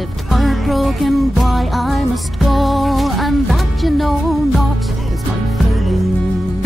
if heartbroken, why I must go, and that you know not is my failing.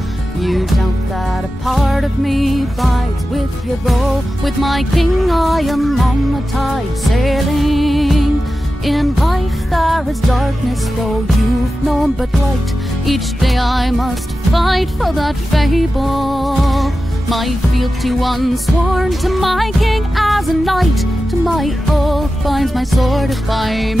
You doubt that a part of me bides with you, though. With my king, I am on the tide sailing. In life, there is darkness, though you've known but light. Each day I must fight for that fable. My fealty once sworn to my king as a knight. To my oath binds my sword if I'm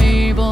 able.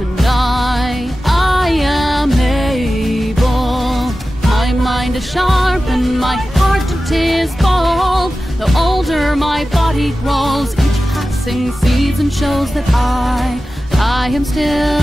And I, I am able. My mind is sharp and my heart it is bold. The older my body grows, each passing season shows that I, I am still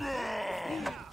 No!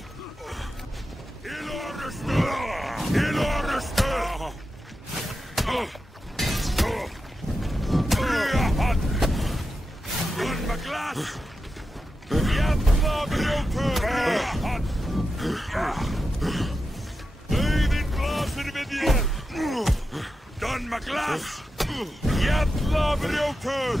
Brokor!